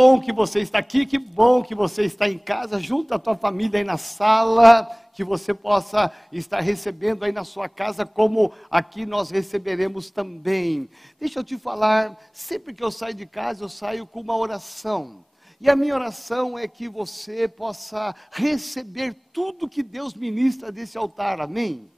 bom que você está aqui, que bom que você está em casa, junto a tua família aí na sala, que você possa estar recebendo aí na sua casa, como aqui nós receberemos também. Deixa eu te falar, sempre que eu saio de casa, eu saio com uma oração. E a minha oração é que você possa receber tudo que Deus ministra desse altar, amém?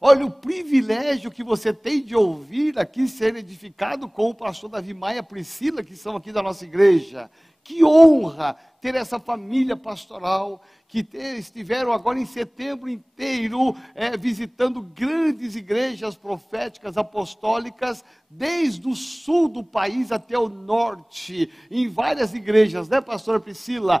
Olha o privilégio que você tem de ouvir aqui ser edificado com o pastor Davi Maia Priscila, que são aqui da nossa igreja. Que honra ter essa família pastoral que estiveram agora em setembro inteiro é, visitando grandes igrejas proféticas apostólicas, desde o sul do país até o norte, em várias igrejas, né, pastora Priscila?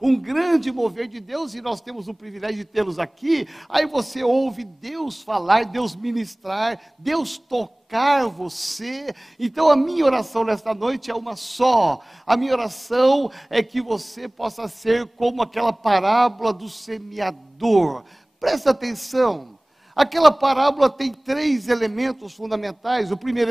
Um grande mover de Deus e nós temos o privilégio de tê-los aqui. Aí você ouve Deus falar, Deus ministrar, Deus tocar você. Então a minha oração nesta noite é uma só. A minha oração é que você possa ser como aquela parábola do semeador. Presta atenção. Aquela parábola tem três elementos fundamentais. O primeiro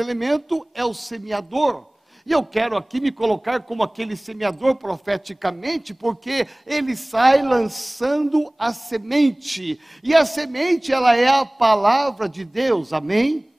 elemento é o semeador. E eu quero aqui me colocar como aquele semeador profeticamente, porque ele sai lançando a semente. E a semente, ela é a palavra de Deus. Amém?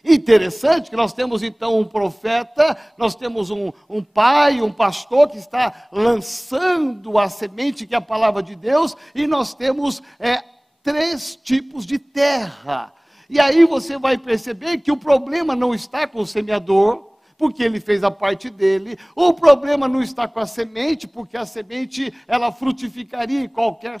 Interessante que nós temos então um profeta, nós temos um, um, pai, um pastor que está lançando a semente, que é a palavra de Deus, e nós temos é, três tipos de terra. E aí você vai perceber que o problema não está com o semeador, porque ele fez a parte dele. O problema não está com a semente, porque a semente ela frutificaria em qualquer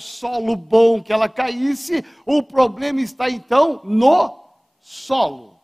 solo bom que ela caísse. O problema está então no solo.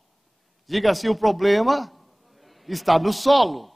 Diga assim: o problema está no solo.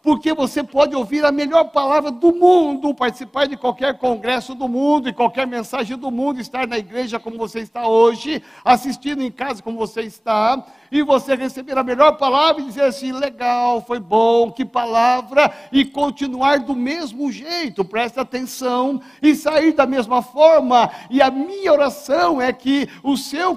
Porque você pode ouvir a melhor palavra do mundo, participar de qualquer congresso do mundo, e qualquer mensagem do mundo, estar na igreja como você está hoje, assistindo em casa como você está, e você receber a melhor palavra e dizer assim: legal, foi bom, que palavra, e continuar do mesmo jeito, presta atenção, e sair da mesma forma. E a minha oração é que o seu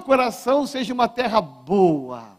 coração seja uma terra boa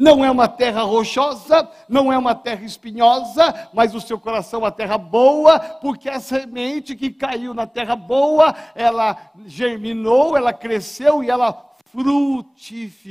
não é uma terra rochosa, não é uma terra espinhosa, mas o seu coração é uma terra boa, porque a semente que caiu na terra boa, ela germinou, ela cresceu e ela frutificou.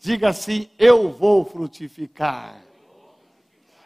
Diga assim: eu vou frutificar.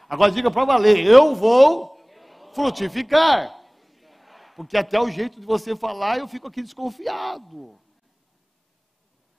Agora diga para valer: eu vou frutificar. Porque até o jeito de você falar, eu fico aqui desconfiado.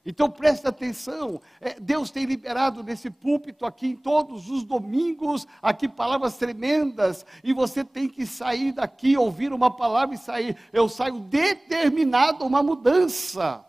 Então preste atenção, é, Deus tem liberado nesse púlpito aqui em todos os domingos, aqui palavras tremendas, e você tem que sair daqui, ouvir uma palavra e sair. Eu saio determinado a uma mudança.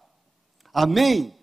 Amém?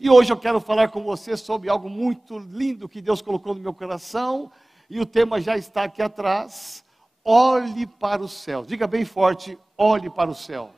E hoje eu quero falar com você sobre algo muito lindo que Deus colocou no meu coração, e o tema já está aqui atrás. Olhe para o céu. Diga bem forte: olhe para o céu.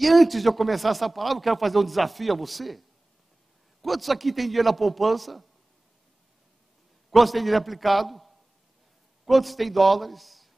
E antes de eu começar essa palavra, eu quero fazer um desafio a você. Quantos aqui tem dinheiro na poupança? Quantos tem dinheiro aplicado? Quantos tem dólares?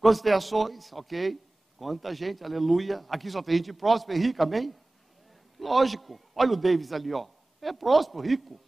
Quantos tem ações? Ok. Quanta gente, aleluia. Aqui só tem gente próspera e rica, amém? Lógico. Olha o Davis ali, ó. É próspero, rico.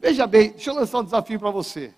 Veja bem, deixa eu lançar um desafio para você.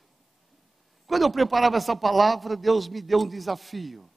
Quando eu preparava essa palavra, Deus me deu um desafio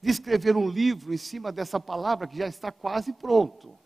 de escrever um livro em cima dessa palavra que já está quase pronto.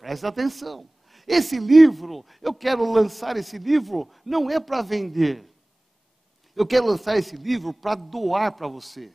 Presta atenção. Esse livro, eu quero lançar esse livro, não é para vender. Eu quero lançar esse livro para doar para você.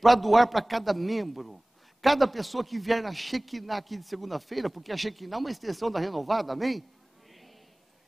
Para doar para cada membro. Cada pessoa que vier na Shekinah aqui de segunda-feira, porque a Shekinah é uma extensão da renovada, amém?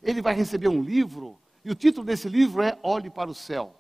Ele vai receber um livro, e o título desse livro é Olhe para o Céu.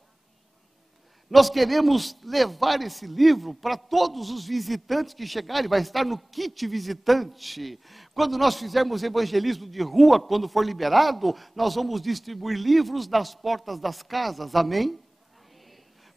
Nós queremos levar esse livro para todos os visitantes que chegarem, vai estar no kit visitante. Quando nós fizermos evangelismo de rua, quando for liberado, nós vamos distribuir livros nas portas das casas, amém?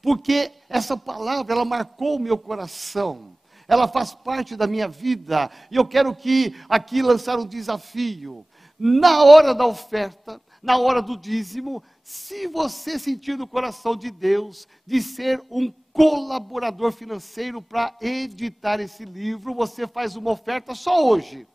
Porque essa palavra, ela marcou o meu coração, ela faz parte da minha vida, e eu quero que aqui lançar um desafio. Na hora da oferta, na hora do dízimo, se você sentir no coração de Deus de ser um colaborador financeiro para editar esse livro, você faz uma oferta só hoje.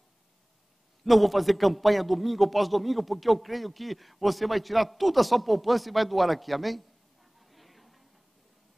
Não vou fazer campanha domingo ou pós-domingo, porque eu creio que você vai tirar toda a sua poupança e vai doar aqui, amém?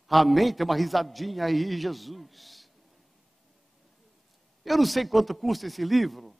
Amém? Tem uma risadinha aí, Jesus. Eu não sei quanto custa esse livro.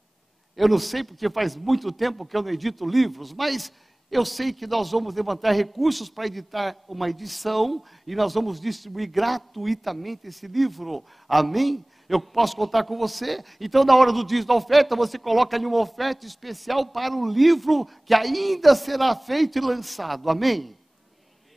Eu não sei porque faz muito tempo que eu não edito livros, mas eu sei que nós vamos levantar recursos para editar uma edição e nós vamos distribuir gratuitamente esse livro. Amém? Eu posso contar com você. Então, na hora do dia da oferta, você coloca ali uma oferta especial para o livro que ainda será feito e lançado. Amém?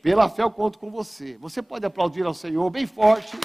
Pela fé eu conto com você. Você pode aplaudir ao Senhor bem forte.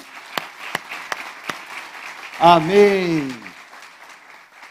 Amém.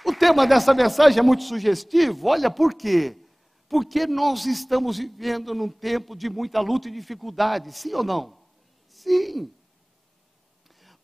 O tema dessa mensagem é muito sugestivo. Olha por quê? Porque nós estamos vivendo num tempo de muita luta e dificuldade, sim ou não? Sim.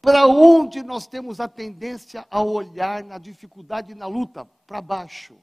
Para onde nós temos a tendência a olhar na dificuldade e na luta? Para baixo.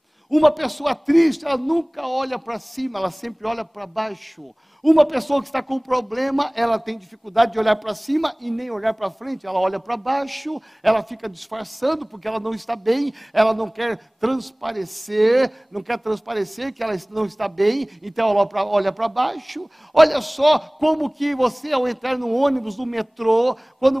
Uma pessoa triste, ela nunca olha para cima, ela sempre olha para baixo. Uma pessoa que está com problema, ela tem dificuldade de olhar para cima e nem olhar para frente, ela olha para baixo, ela fica disfarçando porque ela não está bem, ela não quer transparecer, não quer transparecer que ela não está bem, então ela olha para baixo. Olha só como que você, ao entrar no ônibus, no metrô, quando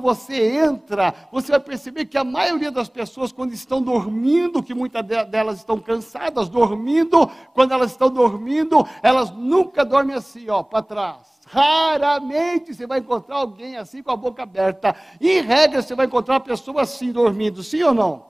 você entra, você vai perceber que a maioria das pessoas, quando estão dormindo, que muitas delas estão cansadas, dormindo, quando elas estão dormindo, elas nunca dormem assim, ó para trás. Raramente você vai encontrar alguém assim com a boca aberta. Em regra, você vai encontrar uma pessoa assim dormindo, sim ou não?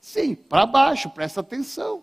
Sim, para baixo, presta atenção.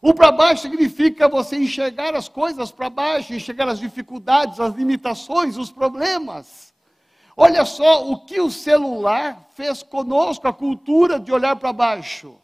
O para baixo significa você enxergar as coisas para baixo, enxergar as dificuldades, as limitações, os problemas. Olha só o que o celular fez conosco, a cultura de olhar para baixo.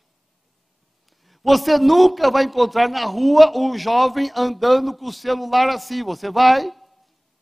Você nunca vai encontrar na rua um jovem andando com o celular assim. Você vai?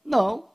Não.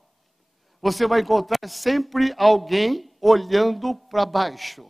Você vai encontrar sempre alguém olhando para baixo.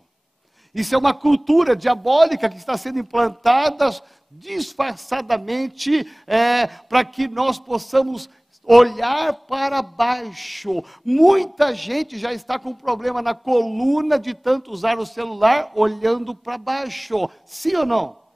Isso é uma cultura diabólica que está sendo implantada disfarçadamente é, para que nós possamos olhar para baixo. Muita gente já está com problema na coluna de tanto usar o celular olhando para baixo. Sim ou não?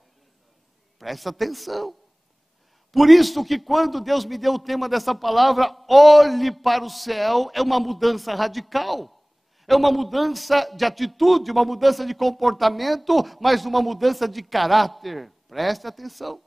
Presta atenção. Por isso que quando Deus me deu o tema dessa palavra, olhe para o céu, é uma mudança radical. É uma mudança de atitude, uma mudança de comportamento, mas uma mudança de caráter. Preste atenção.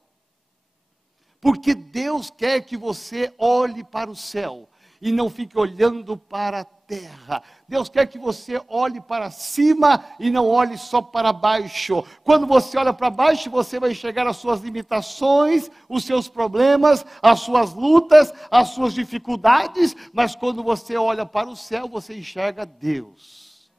Porque Deus quer que você olhe para o céu e não fique olhando para a terra. Deus quer que você olhe para cima e não olhe só para baixo. Quando você olha para baixo, você vai enxergar as suas limitações, os seus problemas, as suas lutas, as suas dificuldades, mas quando você olha para o céu, você enxerga Deus.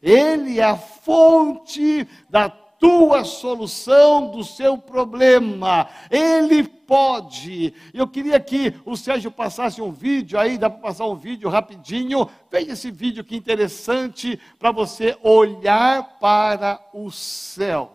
Ele é a fonte da tua solução do seu problema. Ele pode. Eu queria que o Sérgio passasse um vídeo aí, dá para passar um vídeo rapidinho. Veja esse vídeo que interessante para você olhar para o céu.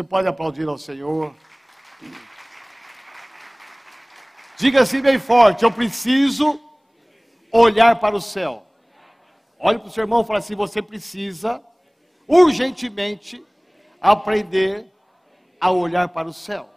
Você pode aplaudir ao Senhor. Diga assim bem forte: eu preciso olhar para o céu. Olhe para o seu irmão e fala assim: você precisa urgentemente aprender a olhar para o céu.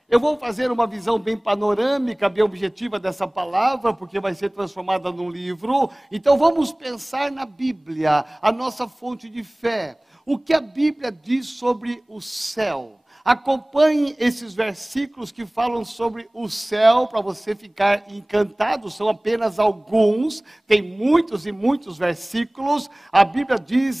Eu vou fazer uma visão bem panorâmica, bem objetiva dessa palavra, porque vai ser transformada num livro. Então vamos pensar na Bíblia, a nossa fonte de fé. O que a Bíblia diz sobre o céu? Acompanhe esses versículos que falam sobre o céu para você ficar encantado, são apenas alguns, tem muitos e muitos versículos. A Bíblia diz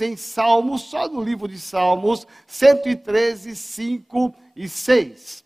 em Salmos, só no livro de Salmos, 113, 5 e 6.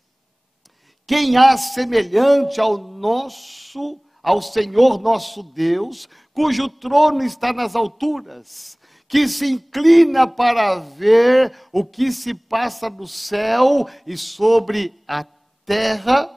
Quem há semelhante ao nosso, ao Senhor nosso Deus, cujo trono está nas alturas? Que se inclina para ver o que se passa no céu e sobre a terra.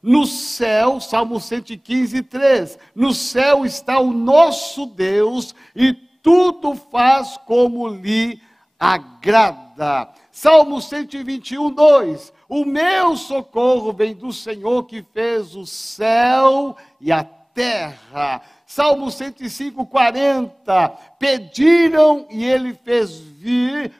No céu, Salmo 115, 3. No céu está o nosso Deus e tudo faz como lhe agrada. Salmo 121, 2. O meu socorro vem do Senhor que fez o céu e a terra. Salmo 105, 40. Pediram e ele fez vir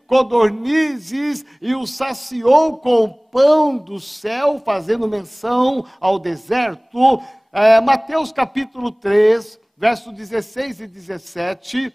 codornizes e o saciou com o pão do céu, fazendo menção ao deserto. É, Mateus capítulo 3, versos 16 e 17.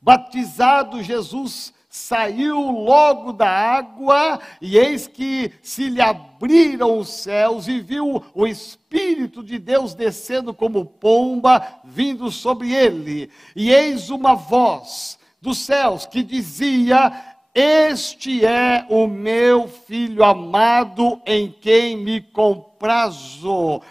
Batizado Jesus saiu logo da água, e eis que se lhe abriram os céus, e viu o Espírito de Deus descendo como pomba, vindo sobre ele. E eis uma voz dos céus que dizia: este é o meu filho amado em quem me comprazo.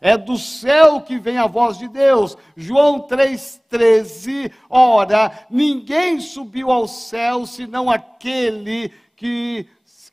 É do céu que vem a voz de Deus. João 3,13. Ora, ninguém subiu ao céu senão aquele que,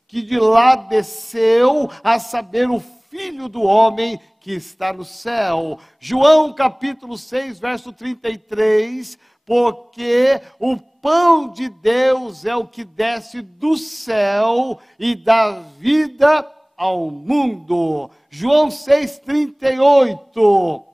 que de lá desceu, a saber, o filho do homem que está no céu. João capítulo 6, verso 33 porque o pão de Deus é o que desce do céu e dá vida ao mundo. João 6,38.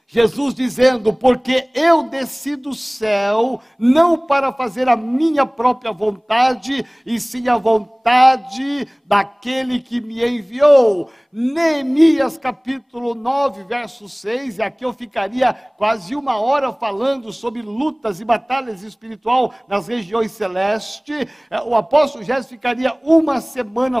Jesus dizendo: Porque eu desci do céu, não para fazer a minha própria vontade, e sim a vontade daquele que me enviou. Neemias capítulo 9, verso 6, e aqui eu ficaria quase uma hora falando sobre lutas e batalhas espiritual nas regiões celestes. É, o apóstolo Jesus ficaria uma semana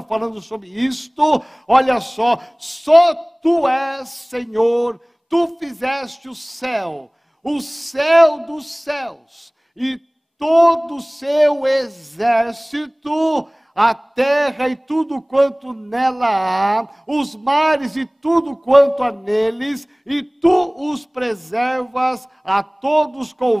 falando sobre isto. Olha só, só tu és Senhor tu fizeste o céu, o céu dos céus, e todo o seu exército, a terra e tudo quanto nela há, os mares e tudo quanto há neles, e tu os preservas a todos com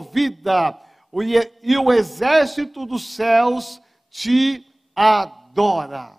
vida, e o exército dos céus te adora.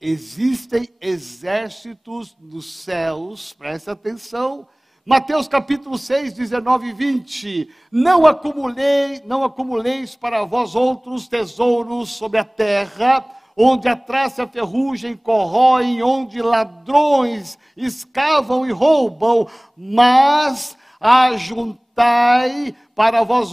Existem exércitos nos céus, presta atenção. Mateus capítulo 6, 19 e 20. Não acumulei, não acumuleis para vós outros tesouros sobre a terra, onde a traça e a ferrugem corroem, onde ladrões escavam e roubam, mas ajuntai para vós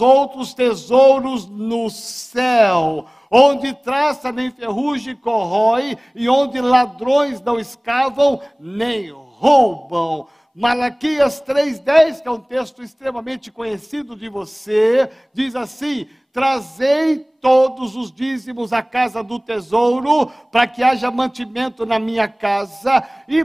outros tesouros no céu onde traça nem ferrugem corrói, e onde ladrões não escavam nem roubam. Malaquias 3,10, que é um texto extremamente conhecido de você, diz assim: Trazei todos os dízimos à casa do tesouro, para que haja mantimento na minha casa, e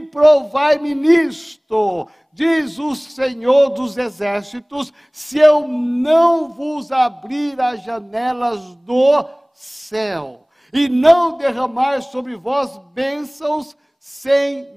provai-me nisto, diz o Senhor dos exércitos, se eu não vos abrir as janelas do céu, e não derramar sobre vós bênçãos sem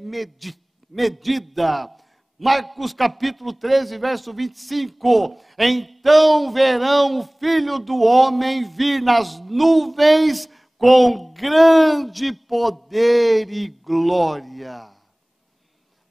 medida. Marcos capítulo 13, verso 25. Então verão o filho do homem vir nas nuvens com grande poder e glória.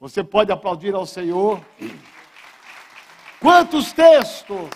Você pode aplaudir ao Senhor? Quantos textos?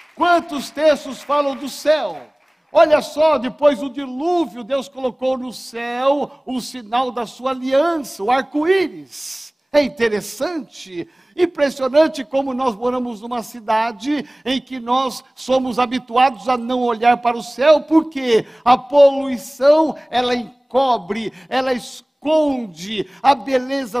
Quantos textos falam do céu? Olha só, depois do dilúvio, Deus colocou no céu o sinal da sua aliança, o arco-íris. É interessante, impressionante como nós moramos numa cidade em que nós somos habituados a não olhar para o céu, porque a poluição ela encobre, ela esconde esconde a beleza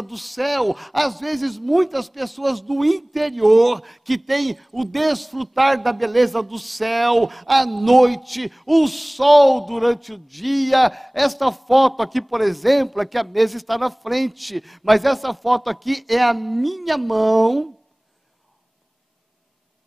do céu. Às vezes, muitas pessoas do interior que têm o desfrutar da beleza do céu, a noite, o sol durante o dia. Esta foto aqui, por exemplo, é que a mesa está na frente, mas essa foto aqui é a minha mão.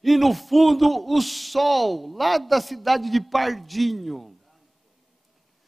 E no fundo, o sol, lá da cidade de Pardinho.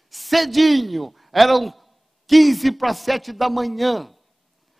Cedinho, eram 15 para 7 da manhã.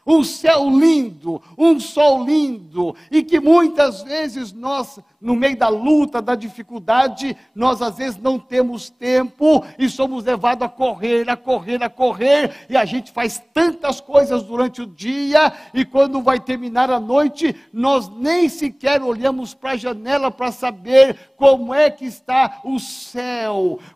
Um céu lindo, um sol lindo, e que muitas vezes nós no meio da luta, da dificuldade, nós às vezes não temos tempo e somos levados a correr, a correr, a correr, e a gente faz tantas coisas durante o dia, e quando vai terminar a noite, nós nem sequer olhamos para a janela para saber como é que está o céu,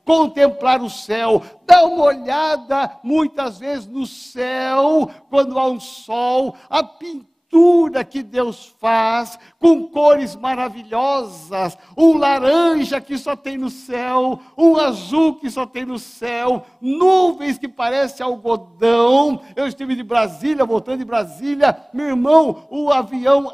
contemplar o céu, dar uma olhada muitas vezes no céu, quando há um sol, a pintura que Deus faz, com cores maravilhosas, um laranja que só tem no céu, um azul que só tem no céu, nuvens que parecem algodão. Eu estive de Brasília, voltando de Brasília, meu irmão, o avião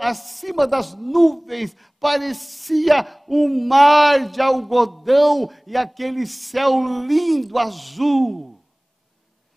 acima das nuvens parecia um mar de algodão e aquele céu lindo azul.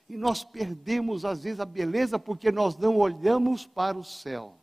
E nós perdemos, às vezes, a beleza porque nós não olhamos para o céu.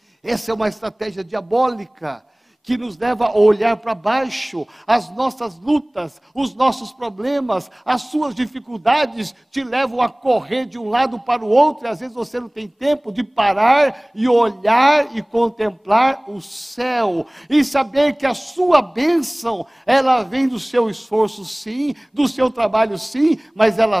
Essa é uma estratégia diabólica que nos leva a olhar para baixo, as nossas lutas, os nossos problemas, as suas dificuldades te levam a correr de um lado para o outro, e às vezes você não tem tempo de parar e olhar e contemplar o céu, e saber que a sua bênção, ela vem do seu esforço, sim, do seu trabalho, sim, mas ela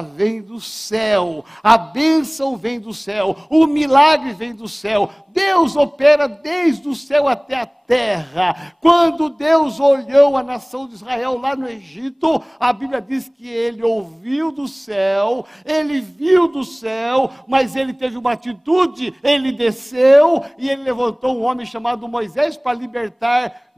vem do céu, a bênção vem do céu, o milagre vem do céu, Deus opera desde o céu até a terra. Quando Deus olhou a nação de Israel lá no Egito, a Bíblia diz que ele ouviu do céu, ele viu do céu, mas ele teve uma atitude, ele desceu e ele levantou um homem chamado Moisés para libertar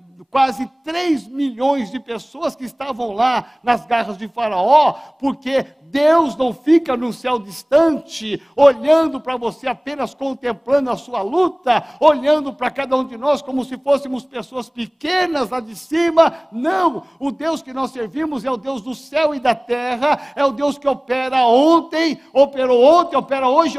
quase 3 milhões de pessoas que estavam lá nas garras de Faraó, porque Deus não fica no céu distante, olhando para você apenas contemplando a sua luta, olhando para cada um de nós como se fôssemos pessoas pequenas lá de cima. Não, o Deus que nós servimos é o Deus do céu e da terra, é o Deus que opera ontem, operou ontem, opera hoje,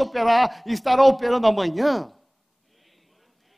operar estará operando amanhã.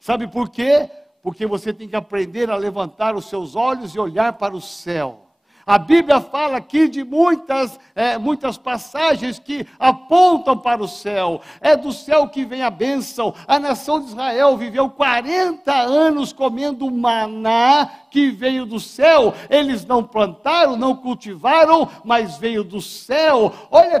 Sabe por quê? Porque você tem que aprender a levantar os seus olhos e olhar para o céu. A Bíblia fala aqui de muitas, é, muitas passagens que apontam para o céu. É do céu que vem a bênção. A nação de Israel viveu 40 anos comendo maná que veio do céu. Eles não plantaram, não cultivaram, mas veio do céu. Olha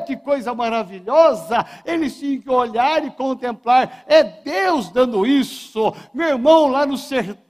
que coisa maravilhosa. Eles tinham que olhar e contemplar. É Deus dando isso. Meu irmão, lá no sertão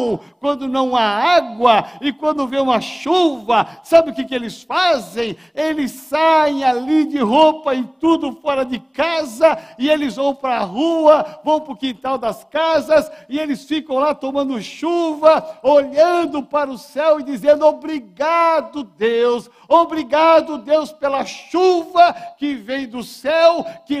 quando não há água e quando vê uma chuva, sabe o que, que eles fazem? Eles saem ali de roupa e tudo fora de casa, e eles vão para a rua, vão para o quintal das casas, e eles ficam lá tomando chuva, olhando para o céu e dizendo: Obrigado, Deus, obrigado, Deus, pela chuva que vem do céu, que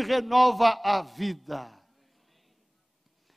renova a vida.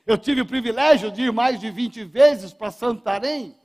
Eu tive o privilégio de ir mais de 20 vezes para Santarém.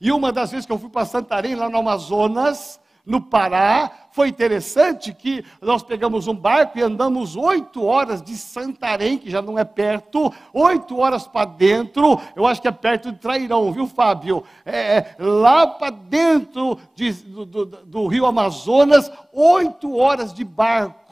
E uma das vezes que eu fui para Santarém, lá no Amazonas, no Pará, foi interessante que nós pegamos um barco e andamos oito horas de Santarém, que já não é perto, oito horas para dentro, eu acho que é perto de Trairão, viu, Fábio? É, é lá para dentro de, do, do, do rio Amazonas, oito horas de barco.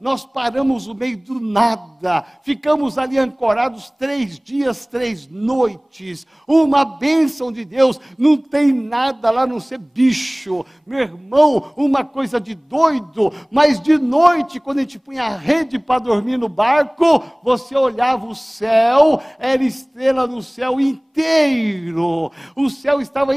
Nós paramos no meio do nada, ficamos ali ancorados três dias, três noites. Uma bênção de Deus, não tem nada lá não ser bicho, meu irmão uma coisa de doido, mas de noite, quando a gente punha a rede para dormir no barco, você olhava o céu, era estrela no céu inteiro, o céu estava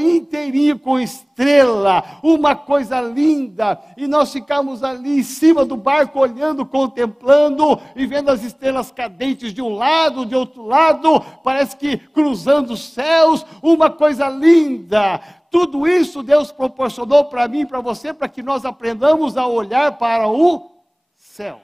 inteirinho com estrela, uma coisa linda, e nós ficamos ali em cima do barco, olhando, contemplando e vendo as estrelas cadentes de um lado, de outro lado, parece que cruzando os céus, uma coisa linda. Tudo isso Deus proporcionou para mim e para você, para que nós aprendamos a olhar para o céu.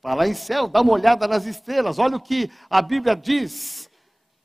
Falar em céu, dá uma olhada nas estrelas, olha o que a Bíblia diz.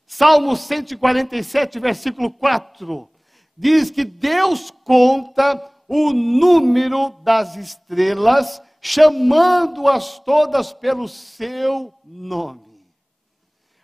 Salmo 147, versículo 4. Diz que Deus conta o número das estrelas, chamando-as todas pelo seu nome.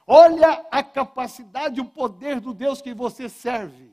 Olha a capacidade, o poder do Deus que você serve.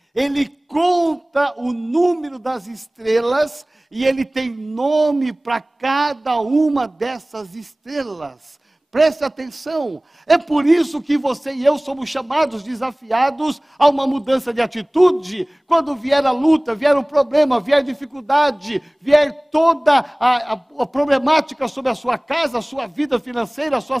Ele conta o número das estrelas e ele tem nome para cada uma dessas estrelas. Preste atenção, é por isso que você e eu somos chamados, desafiados a uma mudança de atitude. Quando vier a luta, vier o problema, vier a dificuldade, vier toda a, a, a problemática sobre a sua casa, a sua vida financeira, a sua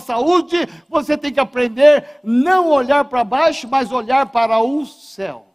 saúde, você tem que aprender não olhar para baixo, mas olhar para o céu.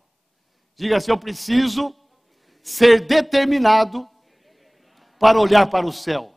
Diga assim: eu preciso ser determinado para olhar para o céu.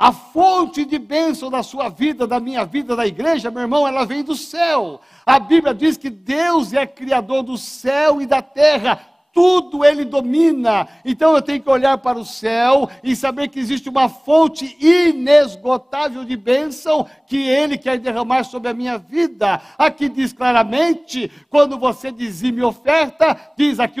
A fonte de bênção da sua vida, da minha vida, da igreja, meu irmão, ela vem do céu. A Bíblia diz que Deus é criador do céu e da terra. Tudo ele domina. Então eu tenho que olhar para o céu e saber que existe uma fonte inesgotável de bênção que ele quer derramar sobre a minha vida. Aqui diz claramente, quando você dizime oferta, diz aqui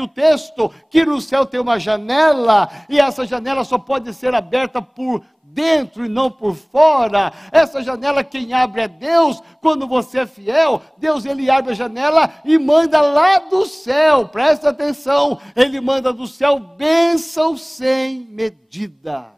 o texto, que no céu tem uma janela e essa janela só pode ser aberta por dentro e não por fora. Essa janela quem abre é Deus. Quando você é fiel, Deus ele abre a janela e manda lá do céu. Presta atenção, ele manda do céu bênção sem medida.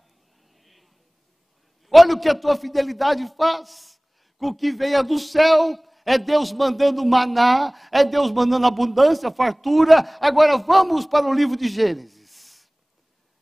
Olha o que a tua fidelidade faz. Com o que venha do céu, é Deus mandando maná, é Deus mandando abundância, fartura. Agora vamos para o livro de Gênesis.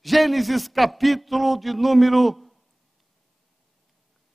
Gênesis capítulo de número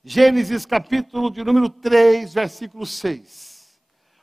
Gênesis capítulo de número 3, versículo 6.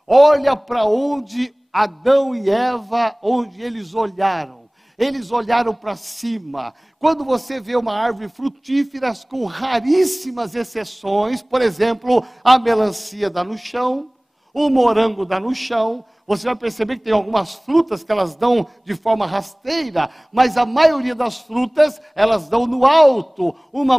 Olha para onde Adão e Eva, onde eles olharam. Eles olharam para cima. Quando você vê uma árvore frutífera, com raríssimas exceções, por exemplo, a melancia dá no chão, o morango dá no chão, você vai perceber que tem algumas frutas que elas dão de forma rasteira, mas a maioria das frutas elas dão no alto, uma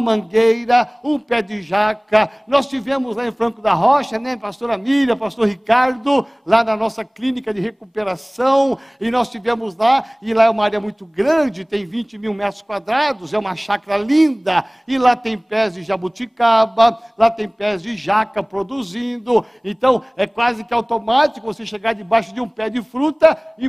mangueira, um pé de jaca. Nós tivemos lá em Franco da Rocha, né, pastora Miriam, pastor Ricardo, lá na nossa clínica de recuperação, e nós tivemos lá, e lá é uma área muito grande, tem 20 mil metros quadrados, é uma chácara linda, e lá tem pés de jabuticaba, lá tem pés de jaca produzindo, então é quase que automático você chegar debaixo debaixo de um pé de fruta e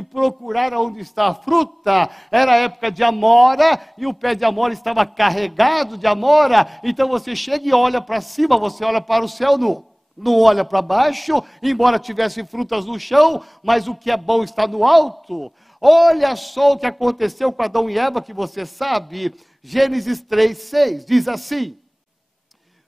procurar onde está a fruta. Era a época de amora e o pé de amora estava carregado de amora. Então você chega e olha para cima, você olha para o céu nu não olha para baixo, embora tivesse frutas no chão, mas o que é bom está no alto. Olha só o que aconteceu com Adão e Eva, que você sabe. Gênesis 3, 6 diz assim: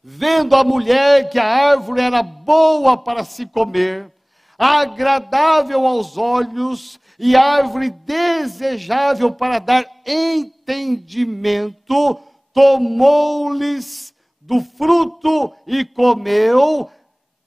Vendo a mulher que a árvore era boa para se comer, agradável aos olhos e árvore desejável para dar entendimento, tomou-lhes do fruto e comeu,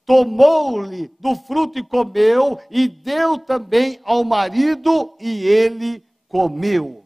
tomou-lhe do fruto e comeu, e deu também ao marido, e ele comeu.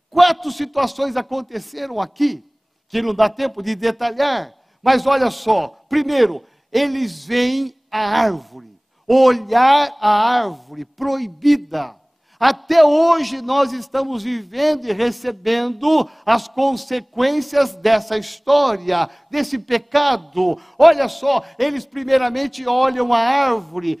Quatro situações aconteceram aqui, que não dá tempo de detalhar, mas olha só: primeiro, eles veem a árvore olhar a árvore proibida. Até hoje nós estamos vivendo e recebendo as consequências dessa história, desse pecado. Olha só, eles primeiramente olham a árvore.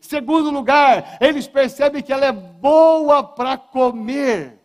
Segundo lugar, eles percebem que ela é boa para comer.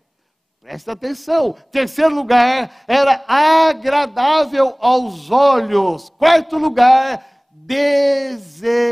Presta atenção. Terceiro lugar, era agradável aos olhos. Quarto lugar, desejável.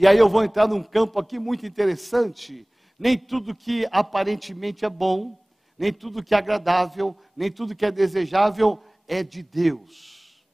E aí eu vou entrar num campo aqui muito interessante. Nem tudo que aparentemente é bom, nem tudo que é agradável, nem tudo que é desejável é de Deus.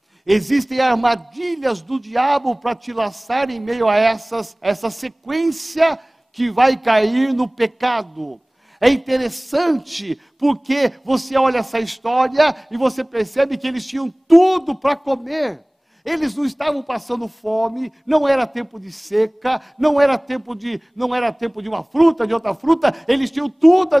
Existem armadilhas do diabo para te laçar em meio a essas, essa sequência que vai cair no pecado. É interessante porque você olha essa história e você percebe que eles tinham tudo para comer. Eles não estavam passando fome, não era tempo de seca, não era tempo de, não era tempo de uma fruta, de outra fruta, eles tinham tudo à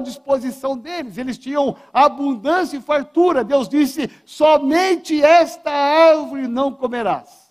disposição deles, eles tinham abundância e fartura. Deus disse: "Somente esta árvore não comerás".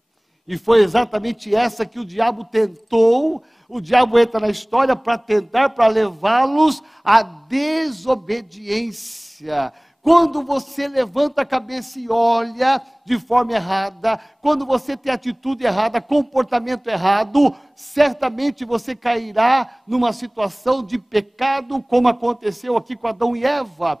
E foi exatamente essa que o diabo tentou. O diabo entra na história para tentar, para levá-los à desobediência. Quando você levanta a cabeça e olha de forma errada, quando você tem atitude errada, comportamento errado, certamente você cairá numa situação de pecado, como aconteceu aqui com Adão e Eva.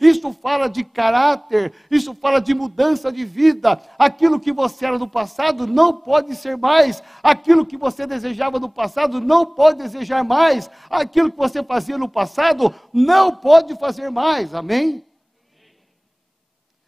Isso fala de caráter, isso fala de mudança de vida. Aquilo que você era no passado não pode ser mais, aquilo que você desejava no passado não pode desejar mais, aquilo que você fazia no passado não pode fazer mais. Amém?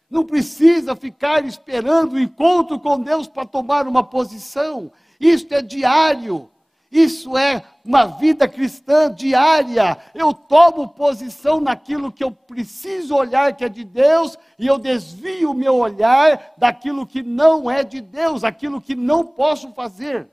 Não precisa ficar esperando o encontro com Deus para tomar uma posição. Isso é diário. Isso é uma vida cristã diária. Eu tomo posição naquilo que eu preciso olhar que é de Deus e eu desvio o meu olhar daquilo que não é de Deus, aquilo que não posso fazer.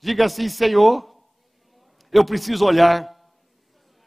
Diga assim, Senhor, eu preciso olhar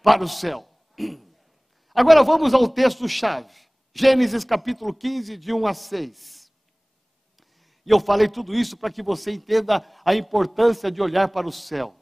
para o céu. Agora vamos ao texto chave. Gênesis capítulo 15, de 1 a 6. E eu falei tudo isso para que você entenda a importância de olhar para o céu.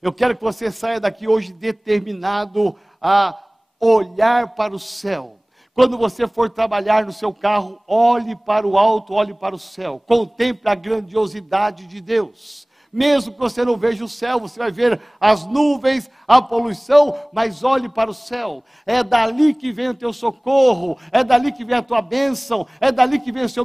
Eu quero que você saia daqui hoje determinado a olhar para o céu. Quando você for trabalhar no seu carro, olhe para o alto, olhe para o céu. Contemple a grandiosidade de Deus. Mesmo que você não veja o céu, você vai ver as nuvens, a poluição, mas olhe para o céu. É dali que vem o teu socorro, é dali que vem a tua bênção, é dali que vem o seu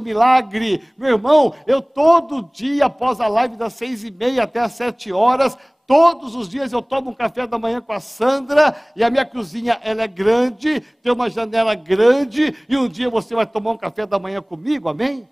milagre. Meu irmão, eu todo dia, após a live das seis e meia até as sete horas, Todos os dias eu tomo um café da manhã com a Sandra e a minha cozinha ela é grande, tem uma janela grande e um dia você vai tomar um café da manhã comigo, amém?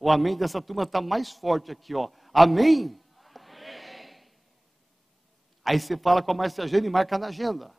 O amém dessa turma está mais forte aqui, ó. Amém? amém? Aí você fala com a Marcia Gênia e marca na agenda.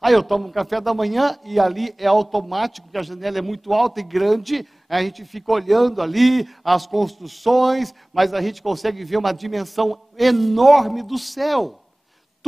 Aí eu tomo um café da manhã e ali é automático, que a janela é muito alta e grande, a gente fica olhando ali as construções, mas a gente consegue ver uma dimensão enorme do céu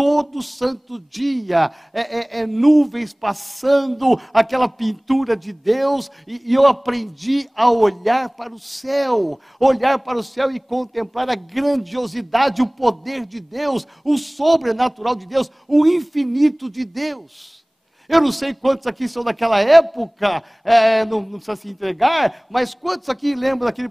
todo santo dia, é, é, é, nuvens passando, aquela pintura de Deus, e, e eu aprendi a olhar para o céu, olhar para o céu e contemplar a grandiosidade, o poder de Deus, o sobrenatural de Deus, o infinito de Deus. Eu não sei quantos aqui são daquela época, é, não, não precisa se entregar, mas quantos aqui lembram daquele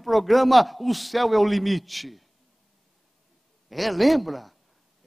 programa O Céu é o Limite? É, lembra?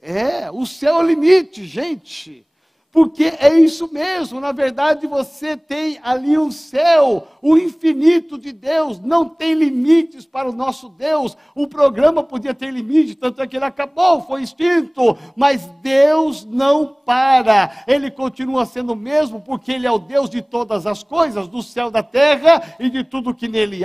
É, o céu é o limite, gente. Porque é isso mesmo, na verdade você tem ali um céu, o infinito de Deus, não tem limites para o nosso Deus. O programa podia ter limite, tanto é que ele acabou, foi extinto, mas Deus não para, ele continua sendo o mesmo, porque ele é o Deus de todas as coisas, do céu, da terra e de tudo que nele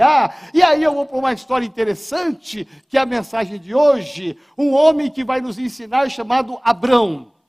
há. E aí eu vou para uma história interessante, que é a mensagem de hoje, um homem que vai nos ensinar chamado Abrão.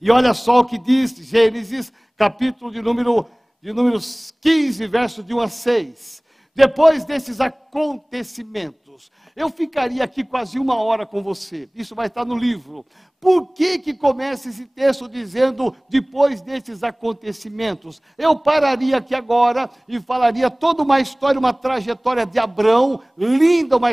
E olha só o que diz Gênesis, capítulo de número, de número 15, verso de 1 a 6. Depois desses acontecimentos, eu ficaria aqui quase uma hora com você. Isso vai estar no livro. Por que, que começa esse texto dizendo depois desses acontecimentos? Eu pararia aqui agora e falaria toda uma história, uma trajetória de Abraão, linda, uma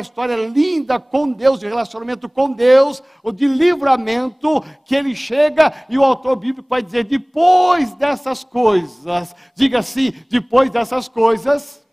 história linda com Deus, de relacionamento com Deus, ou de livramento, que ele chega e o autor bíblico vai dizer: depois dessas coisas, diga assim, depois dessas coisas,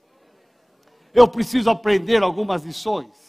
eu preciso aprender algumas lições.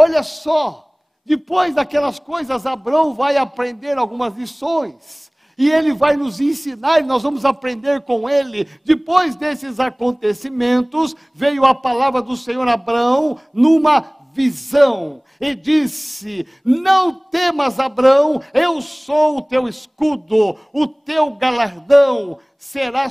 Olha só, depois daquelas coisas, Abraão vai aprender algumas lições. E ele vai nos ensinar, e nós vamos aprender com ele. Depois desses acontecimentos, veio a palavra do Senhor Abraão numa visão e disse: Não temas, Abraão, eu sou o teu escudo, o teu galardão será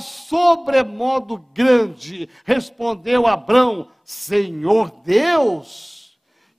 sobremodo grande. Respondeu Abraão: Senhor Deus,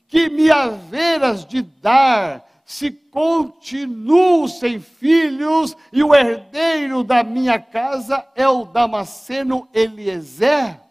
que me haveras de dar se continuo sem filhos e o herdeiro da minha casa é o Damasceno Eliezer?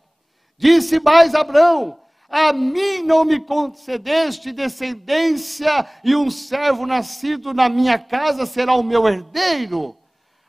Disse mais Abraão: A mim não me concedeste descendência, e um servo nascido na minha casa será o meu herdeiro.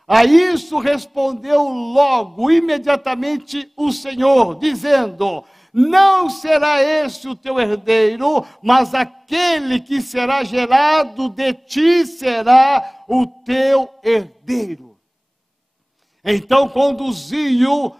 A isso respondeu logo, imediatamente, o Senhor, dizendo: não será esse o teu herdeiro, mas aquele que será gerado de ti será o teu herdeiro. Então conduziu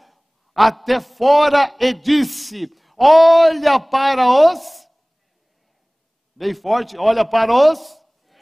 até fora e disse: Olha para os, bem forte, olha para os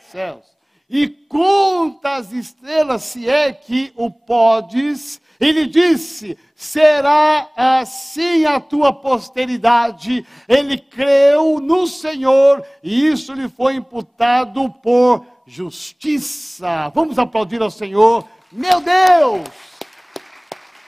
céus e conta as estrelas, se é que o podes. Ele disse: será assim a tua posteridade. Ele creu no Senhor e isso lhe foi imputado por justiça. Vamos aplaudir ao Senhor. Meu Deus!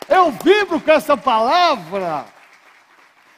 Eu vibro com essa palavra.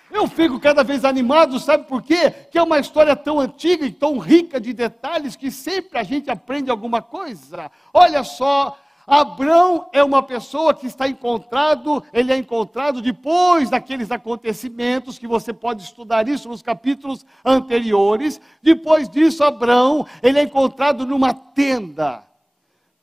Eu fico cada vez animado, sabe por quê? Que é uma história tão antiga e tão rica de detalhes que sempre a gente aprende alguma coisa. Olha só, Abrão é uma pessoa que está encontrado, ele é encontrado depois daqueles acontecimentos, que você pode estudar isso nos capítulos anteriores. Depois disso, Abrão, ele é encontrado numa tenda.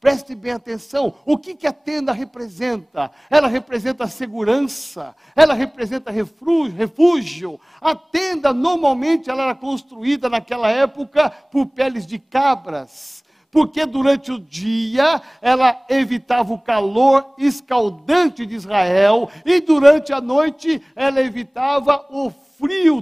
Preste bem atenção, o que, que a tenda representa? Ela representa segurança, ela representa refúgio. A tenda, normalmente, ela era construída naquela época por peles de cabras, porque durante o dia ela evitava o calor escaldante de Israel, e durante a noite ela evitava o frio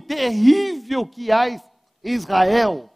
terrível que há em Israel.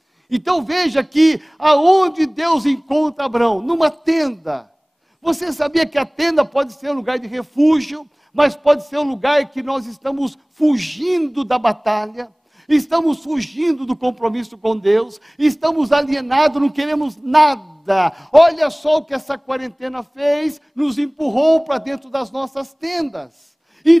Então veja que aonde Deus encontra Abraão? Numa tenda. Você sabia que a tenda pode ser um lugar de refúgio, mas pode ser um lugar que nós estamos fugindo da batalha, estamos fugindo do compromisso com Deus, estamos alienados, não queremos nada. Olha só o que essa quarentena fez, nos empurrou para dentro das nossas tendas. E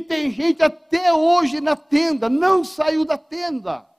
tem gente até hoje na tenda, não saiu da tenda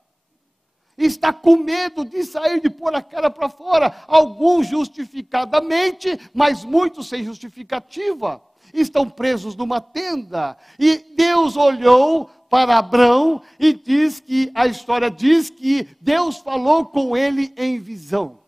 está com medo de sair, de pôr a cara para fora. Alguns justificadamente, mas muitos sem justificativa. Estão presos numa tenda. E Deus olhou para Abraão e diz que a história diz que Deus falou com ele em visão.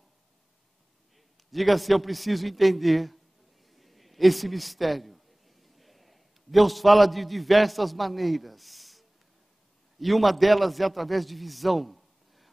Diga assim: eu preciso entender esse mistério. Deus fala de diversas maneiras. E uma delas é através de visão.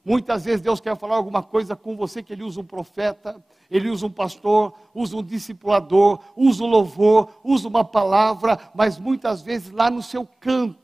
Muitas vezes Deus quer falar alguma coisa com você que Ele usa um profeta, Ele usa um pastor, usa um discipulador, usa um louvor, usa uma palavra, mas muitas vezes lá no seu canto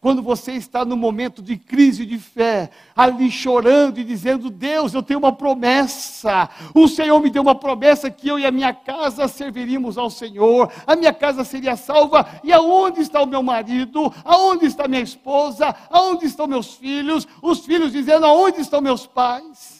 quando você está no momento de crise de fé, ali chorando e dizendo: Deus, eu tenho uma promessa, o Senhor me deu uma promessa que eu e a minha casa serviríamos ao Senhor, a minha casa seria salva, e aonde está o meu marido? Aonde está minha esposa? Aonde estão meus filhos? Os filhos dizendo: aonde estão meus pais?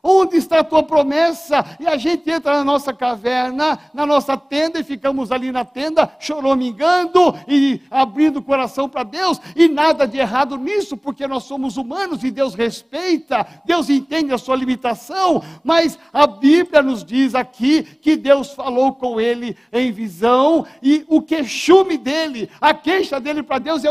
Onde está a tua promessa? E a gente entra na nossa caverna, na nossa tenda, e ficamos ali na tenda, choramingando e abrindo o coração para Deus, e nada de errado nisso, porque nós somos humanos e Deus respeita, Deus entende a sua limitação, mas a Bíblia nos diz aqui que Deus falou com ele em visão, e o queixume dele, a queixa dele para Deus é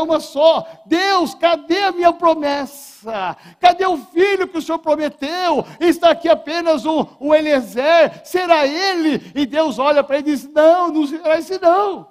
uma só: Deus, cadê a minha promessa? Cadê o filho que o Senhor prometeu? Está aqui apenas o, o Eliezer, será ele? E Deus olha para ele e diz: Não, não será esse não.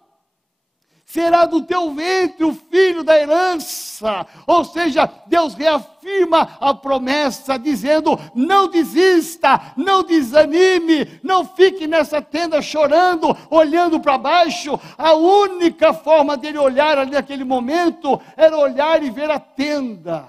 Será do teu ventre o filho da herança. Ou seja, Deus reafirma a promessa, dizendo: não desista, não desanime, não fique nessa tenda chorando, olhando para baixo. A única forma dele olhar ali naquele momento era olhar e ver a tenda.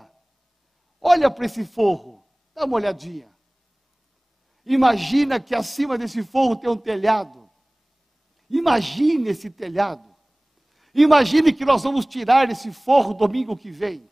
Olha para esse forro, dá uma olhadinha. Imagina que acima desse forro tem um telhado. Imagine esse telhado. Imagine que nós vamos tirar esse forro domingo que vem.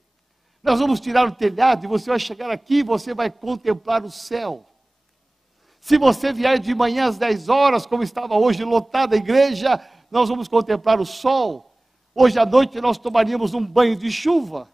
Nós vamos tirar o telhado e você vai chegar aqui e você vai contemplar o céu. Se você vier de manhã às 10 horas, como estava hoje lotada a igreja, nós vamos contemplar o sol. Hoje à noite nós tomaríamos um banho de chuva.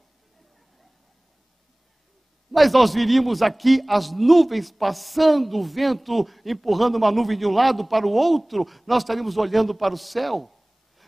Mas nós viríamos aqui as nuvens passando, o vento empurrando uma nuvem de um lado para o outro, nós estaríamos olhando para o céu.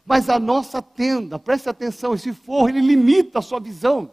Mas a nossa tenda, preste atenção, esse forro, ele limita a sua visão.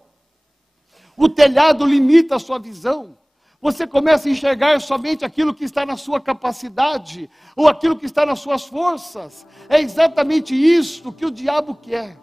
O telhado limita a sua visão. Você começa a enxergar somente aquilo que está na sua capacidade, ou aquilo que está nas suas forças. É exatamente isso que o diabo quer.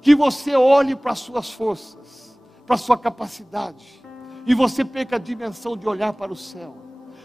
Que você olhe para as suas forças, para a sua capacidade, e você perca a dimensão de olhar para o céu.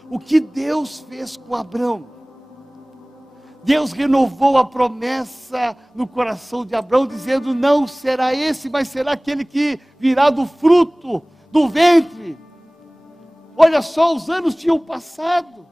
O que Deus fez com Abraão? Deus renovou a promessa no coração de Abraão, dizendo: Não será esse, mas será aquele que virá do fruto, do ventre Olha só, os anos tinham passado.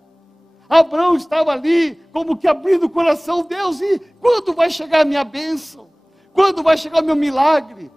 Abraão estava ali, como que abrindo o coração, Deus, e quando vai chegar a minha bênção? Quando vai chegar o meu milagre?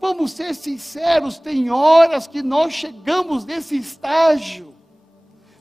Vamos ser sinceros, tem horas que nós chegamos nesse estágio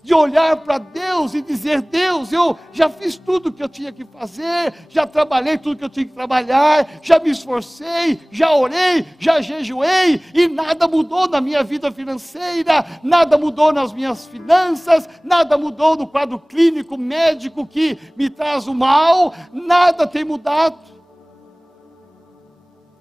de olhar para Deus e dizer: Deus, eu já fiz tudo o que eu tinha que fazer, já trabalhei tudo que eu tinha que trabalhar, já me esforcei, já orei, já jejuei e nada mudou na minha vida financeira, nada mudou nas minhas finanças, nada mudou no quadro clínico médico que me traz o mal, nada tem mudado.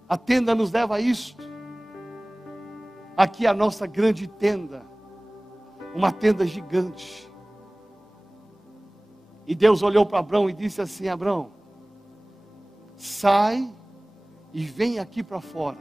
A tenda nos leva a isto. Aqui é a nossa grande tenda uma tenda gigante. E Deus olhou para Abraão e disse assim: Abraão, sai e vem aqui para fora.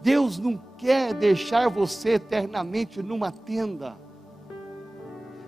Deus não quer deixar você eternamente numa tenda.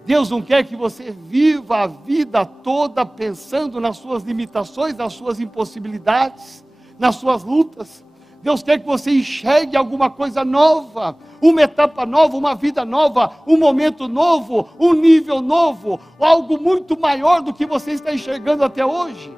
Deus não quer que você viva a vida toda pensando nas suas limitações, nas suas impossibilidades, nas suas lutas. Deus quer que você enxergue alguma coisa nova, uma etapa nova, uma vida nova, um momento novo, um nível novo, algo muito maior do que você está enxergando até hoje.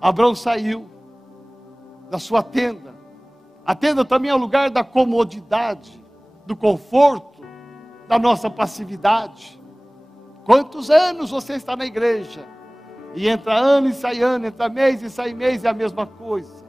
Abraão saiu da sua tenda. A tenda também é o lugar da comodidade, do conforto, da nossa passividade. Quantos anos você está na igreja? E entra ano e sai ano, entra mês e sai mês, é a mesma coisa.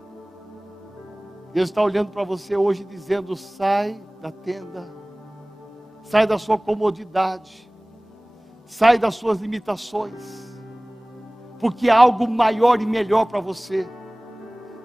Deus está olhando para você hoje dizendo: sai da tenda, sai da sua comodidade, sai das suas limitações, porque há algo maior e melhor para você.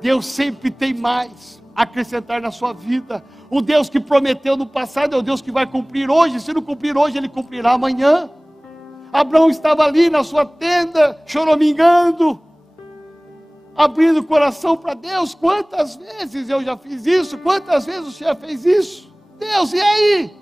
Deus sempre tem mais a acrescentar na sua vida. O Deus que prometeu no passado é o Deus que vai cumprir hoje. Se não cumprir hoje, Ele cumprirá amanhã. Abraão estava ali na sua tenda, choramingando, abrindo o coração para Deus. Quantas vezes eu já fiz isso? Quantas vezes o Senhor fez isso? Deus, e aí?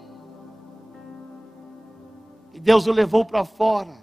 E Deus o levou para fora.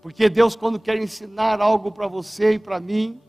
Porque Deus, quando quer ensinar algo para você e para mim,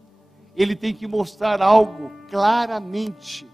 Ele tem que mostrar algo claramente.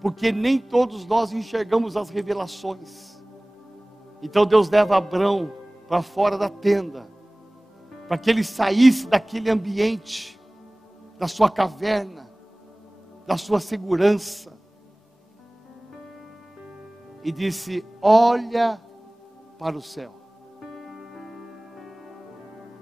Porque nem todos nós enxergamos as revelações. Então Deus leva Abraão para fora da tenda, para que ele saísse daquele ambiente, da sua caverna, da sua segurança, e disse: Olha para o céu.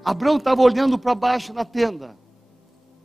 Abraão estava olhando para baixo na tenda,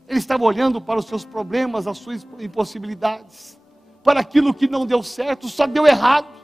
ele estava olhando para os seus problemas, as suas impossibilidades, para aquilo que não deu certo, só deu errado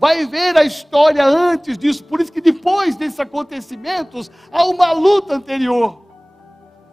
vai ver a história antes disso, por isso que depois desses acontecimentos há uma luta anterior.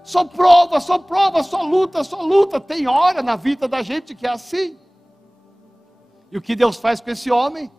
Só prova, só prova, só luta, só luta. Tem hora na vida da gente que é assim. E o que Deus faz com esse homem?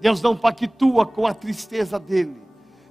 Deus não pactua com a tristeza dele.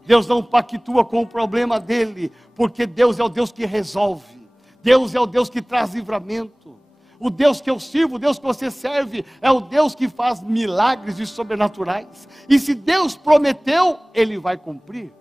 Deus não pactua com o problema dele, porque Deus é o Deus que resolve. Deus é o Deus que traz livramento. O Deus que eu sirvo, o Deus que você serve, é o Deus que faz milagres e sobrenaturais. E se Deus prometeu, Ele vai cumprir.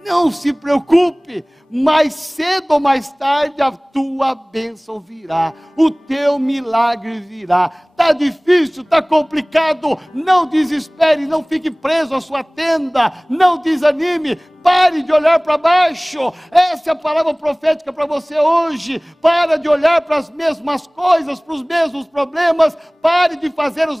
Não se preocupe, mais cedo ou mais tarde a tua bênção virá, o teu milagre virá. Está difícil, está complicado, não desespere, não fique preso à sua tenda, não desanime, pare de olhar para baixo. Essa é a palavra profética para você hoje. Para de olhar para as mesmas coisas, para os mesmos problemas, pare de fazer os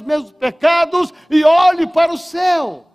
mesmos pecados e olhe para o céu.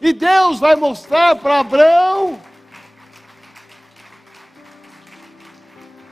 E Deus vai mostrar para Abraão.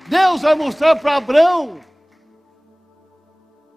Deus vai mostrar para Abraão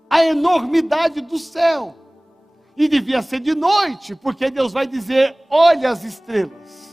a enormidade do céu. E devia ser de noite, porque Deus vai dizer: olha as estrelas.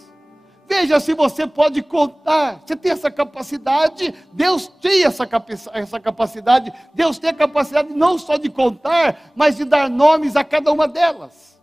Veja se você pode contar. Você tem essa capacidade. Deus tem essa, essa capacidade. Deus tem a capacidade não só de contar, mas de dar nomes a cada uma delas.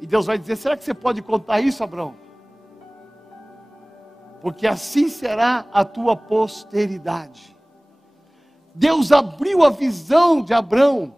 E Deus vai dizer: será que você pode contar isso, Abraão? Porque assim será a tua posteridade. Deus abriu a visão de Abraão,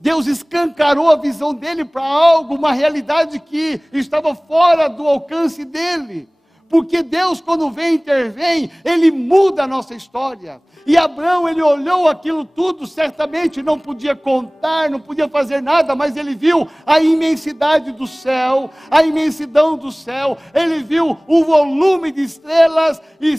Deus escancarou a visão dele para algo, uma realidade que estava fora do alcance dele. Porque Deus, quando vem intervém, Ele muda a nossa história. E Abraão, ele olhou aquilo tudo, certamente não podia contar, não podia fazer nada, mas ele viu a imensidade do céu, a imensidão do céu, ele viu o volume de estrelas, e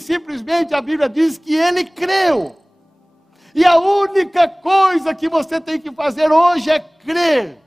simplesmente a Bíblia diz que ele creu. E a única coisa que você tem que fazer hoje é crer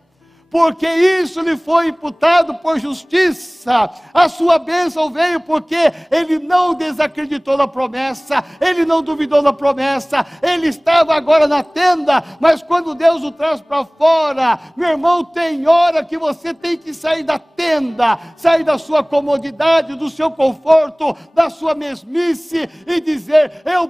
porque isso lhe foi imputado por justiça. A sua bênção veio porque ele não desacreditou na promessa, ele não duvidou da promessa, ele estava agora na tenda, mas quando Deus o traz para fora, meu irmão, tem hora que você tem que sair da tenda, sair da sua comodidade, do seu conforto, da sua mesmice e dizer: Eu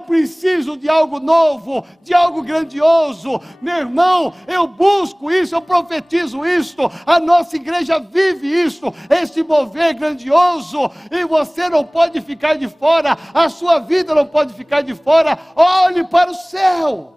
preciso de algo novo, de algo grandioso. Meu irmão, eu busco isso, eu profetizo isto, a nossa igreja vive isto, esse mover grandioso, e você não pode ficar de fora, a sua vida não pode ficar de fora. Olhe para o céu.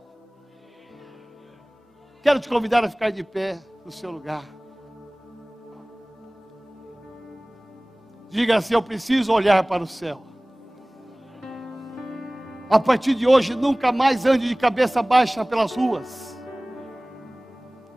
Quero te convidar a ficar de pé no seu lugar. Diga assim: Eu preciso olhar para o céu. A partir de hoje, nunca mais ande de cabeça baixa pelas ruas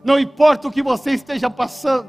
não importa o que você esteja passando,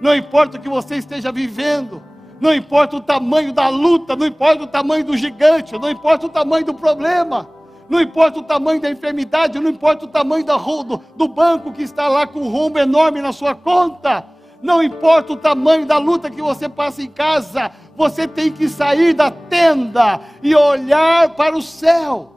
não importa o que você esteja vivendo, não importa o tamanho da luta, não importa o tamanho do gigante, não importa o tamanho do problema, não importa o tamanho da enfermidade, não importa o tamanho do, do banco que está lá com um rombo enorme na sua conta, não importa o tamanho da luta que você passa em casa, você tem que sair da tenda e olhar para o céu.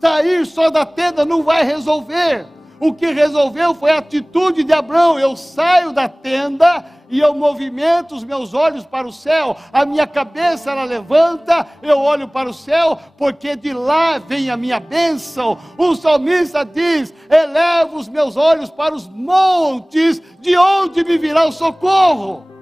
Sair só da tenda não vai resolver. O que resolveu foi a atitude de Abraão. Eu saio da tenda e eu movimento os meus olhos para o céu, a minha cabeça ela levanta, eu olho para o céu, porque de lá vem a minha bênção. O salmista diz: Elevo os meus olhos para os montes, de onde me virá o socorro?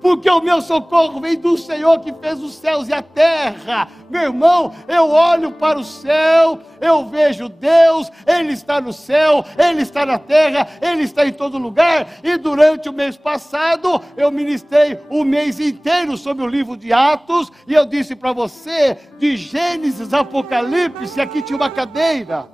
Porque o meu socorro vem do Senhor que fez os céus e a terra. Meu irmão, eu olho para o céu, eu vejo Deus, Ele está no céu, Ele está na terra, Ele está em todo lugar. E durante o mês passado, eu ministrei o mês inteiro sobre o livro de Atos, e eu disse para você, de Gênesis, Apocalipse, aqui tinha uma cadeira.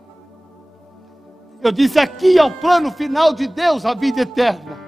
Eu disse: aqui é o plano final de Deus, a vida eterna.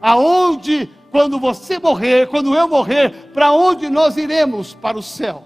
Aonde quando você morrer, quando eu morrer, para onde nós iremos? Para o céu.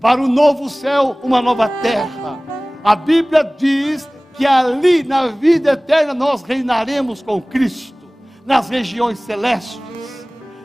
Para o novo céu, uma nova terra. A Bíblia diz que ali na vida eterna nós reinaremos com Cristo, nas regiões celestes.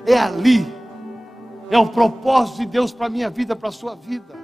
É ali. É o propósito de Deus para a minha vida, para a sua vida.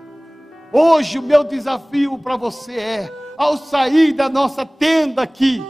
Hoje o meu desafio para você é, ao sair da nossa tenda aqui,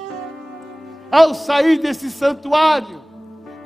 ao sair desse santuário,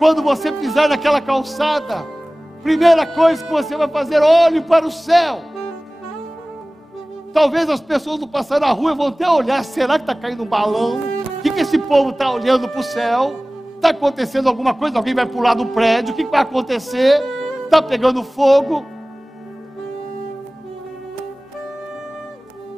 quando você pisar naquela calçada, primeira coisa que você vai fazer, olhe para o céu. Talvez as pessoas não passar na rua vão até olhar, será que está caindo um balão? O que, que esse povo está olhando para o céu? Está acontecendo alguma coisa? Alguém vai pular do prédio? O que, que vai acontecer? Está pegando fogo?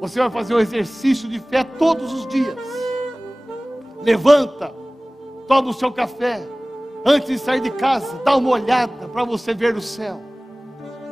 Você vai fazer um exercício de fé todos os dias. Levanta, toma o seu café, Antes de sair de casa, dá uma olhada para você ver o céu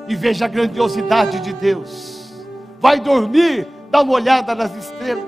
e veja a grandiosidade de Deus. Vai dormir, dá uma olhada nas estrelas.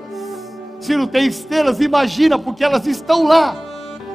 Se não tem estrelas, imagina, porque elas estão lá.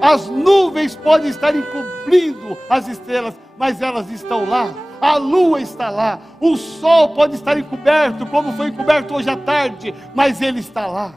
As nuvens podem estar encobrindo as estrelas, mas elas estão lá. A lua está lá. O sol pode estar encoberto, como foi encoberto hoje à tarde, mas ele está lá.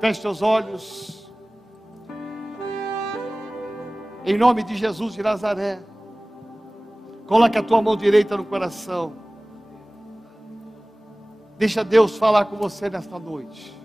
Feche seus olhos. Em nome de Jesus de Nazaré. Coloque a tua mão direita no coração. Deixa Deus falar com você nesta noite.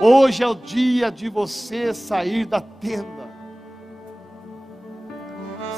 Hoje é o dia de você sair da tenda,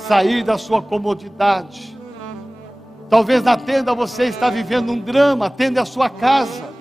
sair da sua comodidade. Talvez na tenda você está vivendo um drama, atende a sua casa,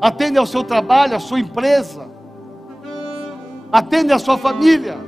atende ao seu trabalho, à sua empresa, atende a sua família.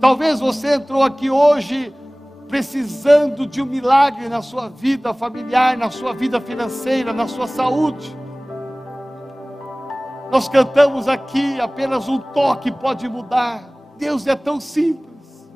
Talvez você entrou aqui hoje precisando de um milagre na sua vida familiar, na sua vida financeira, na sua saúde. Nós cantamos aqui, apenas um toque pode mudar. Deus é tão simples.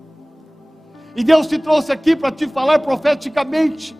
E Deus te trouxe aqui para te falar profeticamente.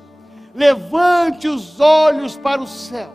Levante os olhos para o céu.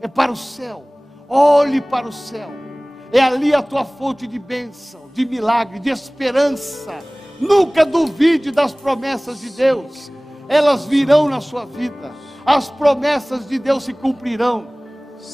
É para o céu. Olhe para o céu. É ali a tua fonte de bênção, de milagre, de esperança. Nunca duvide das promessas de Deus, elas virão na sua vida, as promessas de Deus se cumprirão.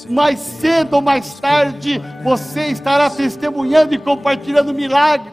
Mais cedo ou mais tarde, você estará testemunhando e compartilhando milagres.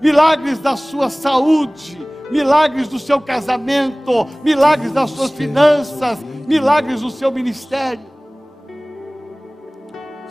Milagres da sua saúde, milagres do seu casamento, milagres das suas finanças, milagres do seu ministério.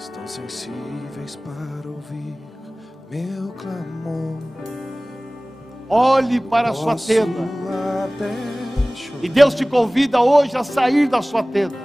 Estão sensíveis para ouvir meu clamor. Olhe para a sua tenda. E Deus te convida hoje a sair da sua tenda.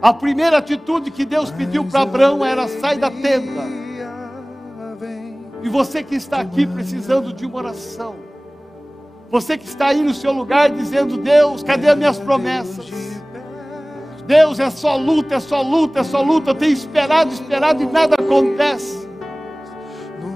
A primeira atitude que Deus pediu para Abraão era: sai da tenda. E você que está aqui precisando de uma oração, você que está aí no seu lugar dizendo: Deus, cadê as minhas promessas? Deus, é só luta, é só luta, é só luta. Eu tenho esperado, esperado e nada acontece.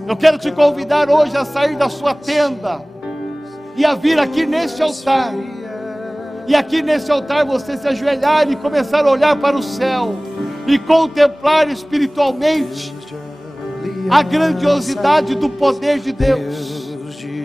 Eu quero te convidar hoje a sair da sua tenda e a vir aqui neste altar. E aqui nesse altar você se ajoelhar e começar a olhar para o céu e contemplar espiritualmente a grandiosidade do poder de Deus.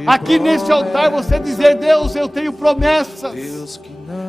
Aqui nesse altar você dizer: Deus, eu tenho promessas.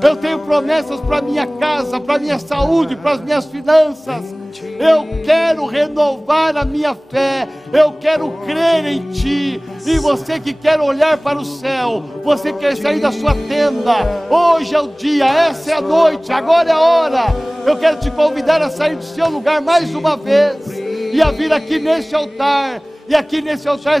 Eu tenho promessas para minha casa, para minha saúde, para as minhas finanças. Eu quero renovar a minha fé. Eu quero crer em Ti. E você que quer olhar para o céu, você quer sair da sua tenda. Hoje é o dia, essa é a noite, agora é a hora. Eu quero te convidar a sair do seu lugar mais uma vez e a vir aqui neste altar e aqui nesse altar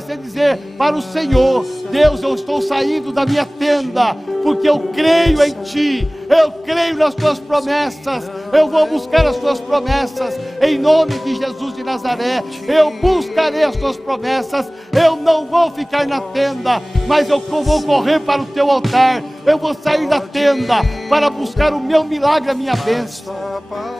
você dizer para o Senhor: Deus, eu estou saindo da minha tenda, porque eu creio em Ti, eu creio nas Tuas promessas, eu vou buscar as Tuas promessas, em nome de Jesus de Nazaré, eu buscarei as Tuas promessas, eu não vou ficar na tenda, mas eu vou correr para o Teu altar, eu vou sair da tenda para buscar o meu milagre, a minha bênção.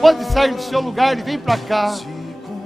Pode sair do seu lugar e vem para cá,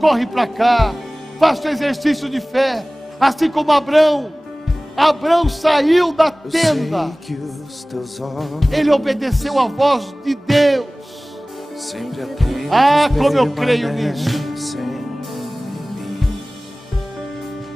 corre para cá. Faça o exercício de fé, assim como Abraão. Abraão saiu da tenda. Ele obedeceu a voz de Deus. Ah, como eu creio nisso.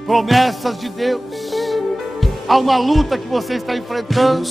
Promessas de Deus. Há uma luta que você está enfrentando.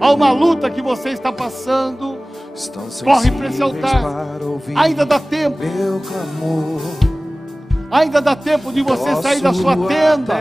Há uma luta que você está passando. Corre para esse altar. Ainda dá tempo. Ainda dá tempo de você sair da sua tenda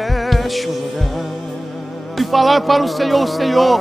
e falar para o Senhor: Senhor,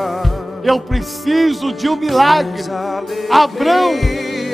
eu preciso de um milagre. Abraão,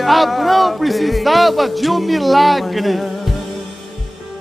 Abraão precisava de um milagre.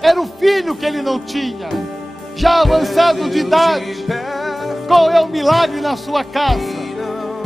Era o filho que ele não tinha, já avançado de idade. Qual é o milagre na sua casa?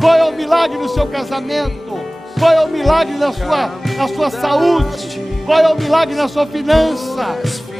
Qual é o milagre no seu casamento? Qual é o milagre na sua, na sua saúde? Qual é o milagre na sua finança?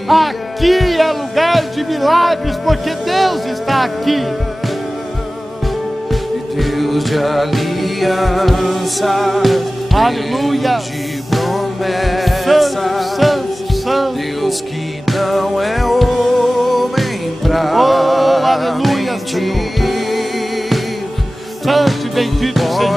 Aqui é lugar de milagres, porque Deus está aqui. Deus de aliança, Aleluia. Deus de Santo, promessas,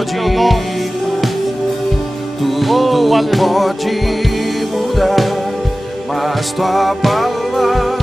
Pode, tudo Oh, pode mudar, mas tua palavra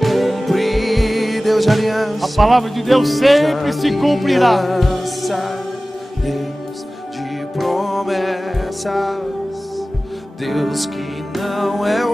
cumprir, Deus de aliança. A palavra de Deus sempre se cumprirá. Deus de promessas, Deus que não é homem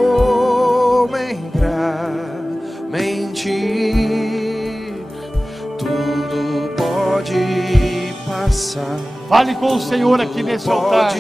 Fale com o Senhor aqui nesse altar.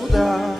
Mudar,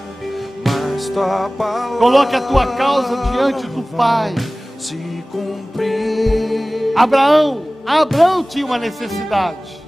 palavra Coloque a tua causa diante do Pai. se cumprir. Abraão, Abraão tinha uma necessidade.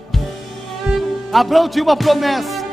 Abraão tinha uma promessa.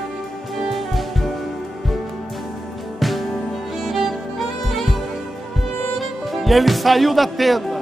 E ele saiu da tenda.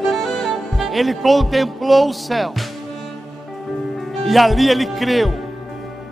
Ele contemplou o céu. E ali ele creu.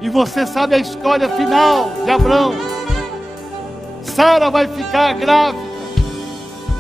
E você sabe a história final de Abraão. Sara vai ficar grávida.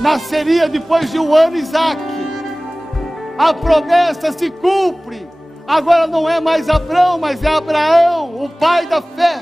Nasceria depois de um ano Isaac a promessa se cumpre. Agora não é mais Abraão, mas é Abraão, o pai da fé.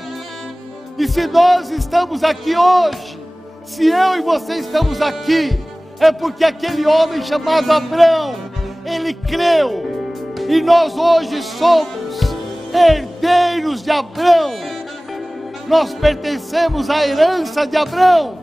E se nós estamos aqui hoje, se eu e você estamos aqui, é porque aquele homem chamado Abraão, ele creu. E nós hoje somos herdeiros de Abraão. Nós pertencemos à herança de Abraão.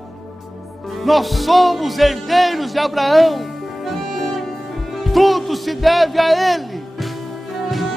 Nós somos herdeiros de Abraão tudo se deve a Ele.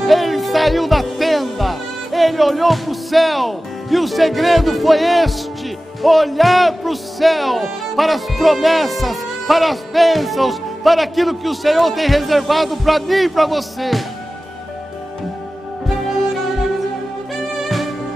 Ele saiu da tenda, ele olhou para o céu, e o segredo foi este: olhar para o céu, para as promessas, para as bênçãos, para aquilo que o Senhor tem reservado para mim e para você.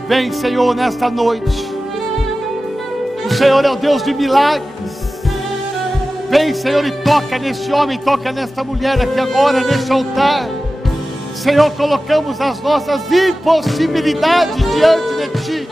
Vem, Senhor, nesta noite. O Senhor é o Deus de milagres. Vem, Senhor, e toca nesse homem, toca nesta mulher aqui agora, nesse altar. Senhor, colocamos as nossas impossibilidades diante de Ti,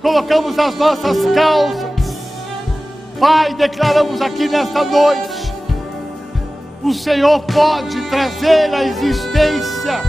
colocamos as nossas causas. Pai, declaramos aqui nesta noite: o Senhor pode trazer à existência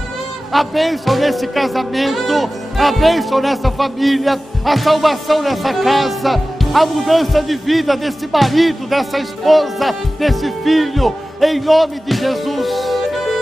a bênção nesse casamento, a bênção nessa família, a salvação nessa casa, a mudança de vida desse marido, dessa esposa, desse filho, em nome de Jesus.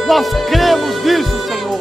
Nós cremos nisso, Senhor.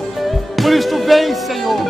Por isso, vem, Senhor,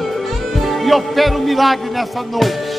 e opera um milagre nessa noite.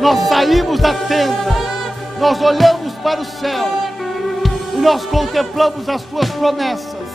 Nós saímos da tenda, nós olhamos para o céu e nós contemplamos as tuas promessas,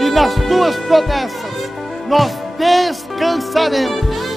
e nas tuas promessas nós descansaremos,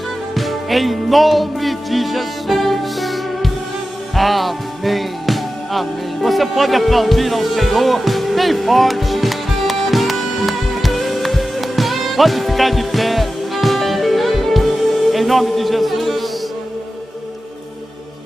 em nome de Jesus. Amém. Amém. Você pode aplaudir ao Senhor bem forte. Pode ficar de pé. Em nome de Jesus.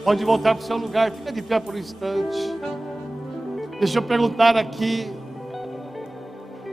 Pode voltar para o seu lugar. Fica de pé por um instante. Deixa eu perguntar aqui.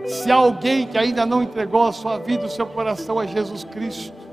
Se há alguém que ainda não entregou a sua vida, o seu coração a Jesus Cristo.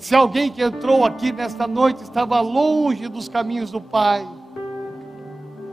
Se alguém que entrou aqui nesta noite estava longe dos caminhos do Pai,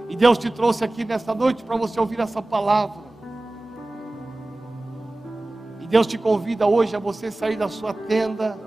e Deus te trouxe aqui nesta noite para você ouvir essa palavra, e Deus te convida hoje a você sair da sua tenda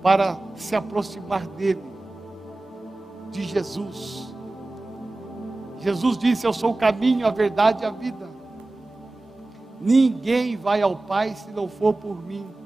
para se aproximar dEle, de Jesus. Jesus disse: Eu sou o caminho, a verdade e a vida. Ninguém vai ao Pai se não for por mim.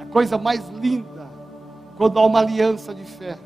A coisa mais linda, quando há uma aliança de fé.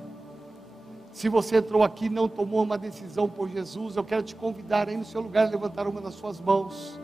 Se você entrou aqui e não tomou uma decisão por Jesus, eu quero te convidar aí no seu lugar a levantar uma das suas mãos,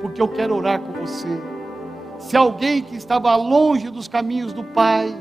porque eu quero orar com você. Se alguém que estava longe dos caminhos do Pai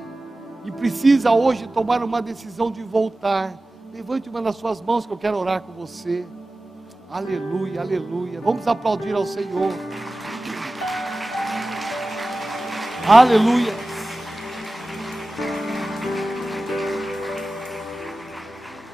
e precisa hoje tomar uma decisão de voltar, levante uma das suas mãos que eu quero orar com você. Aleluia, aleluia. Vamos aplaudir ao Senhor. Aleluia.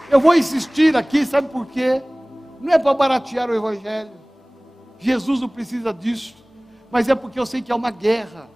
Eu vou insistir aqui, sabe por quê? Não é para baratear o Evangelho. Jesus não precisa disso, mas é porque eu sei que há uma guerra.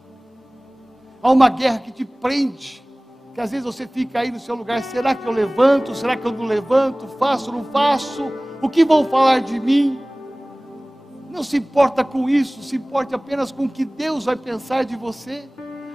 Há uma guerra que te prende. Que às vezes você fica aí no seu lugar, será que eu levanto? Será que eu não levanto? Faço, não faço? O que vão falar de mim? Não se importa com isso, se importe apenas com o que Deus vai pensar de você.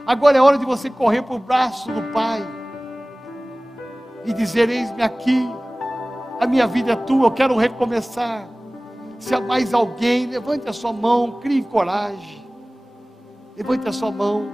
Agora é hora de você correr para o braço do Pai e dizer: Eis-me aqui, a minha vida é tua, eu quero recomeçar. Se há mais alguém, levante a sua mão, crie coragem. Levante a sua mão.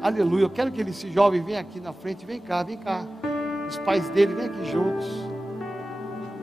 Aleluia. Eu quero que esse jovem venha aqui na frente. Vem cá, vem cá. Os pais dele, vem aqui juntos.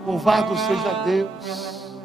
Louvado seja Deus.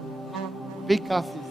Vem cá, filho.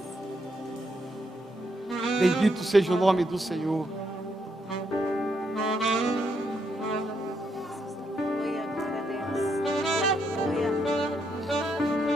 Bendito seja o nome do Senhor.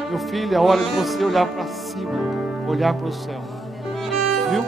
Meu filho, é hora de você olhar para cima, olhar para o céu. Viu?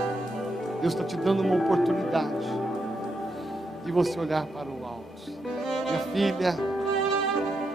Deus está te dando uma oportunidade de você olhar para o alto. Minha filha,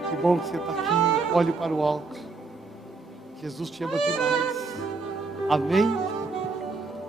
que bom que você está aqui. Olhe para o alto. Jesus te ama demais. Amém?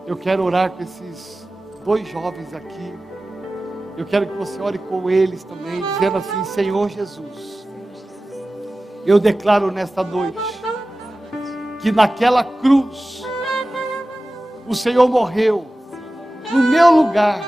Eu quero orar com esses dois jovens aqui. Eu quero que você ore com eles também, dizendo assim: Senhor Jesus, eu declaro nesta noite que naquela cruz o Senhor morreu. No meu lugar,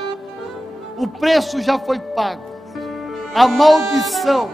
o preço já foi pago, a maldição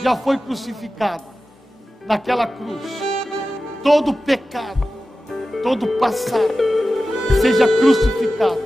já foi crucificada naquela cruz, todo pecado, todo passado seja crucificado.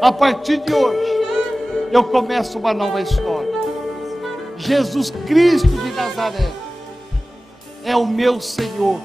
A partir de hoje, eu começo uma nova história. Jesus Cristo de Nazaré é o meu Senhor,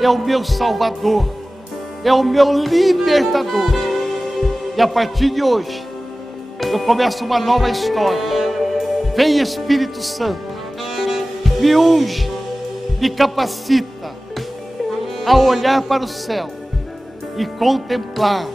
é o meu Salvador, é o meu libertador. E a partir de hoje, eu começo uma nova história. Vem Espírito Santo, me unge, me capacita a olhar para o céu e contemplar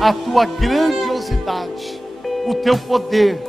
a tua grandiosidade, o teu poder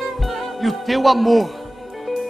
e o teu amor,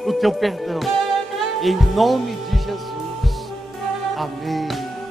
o teu perdão. Em nome.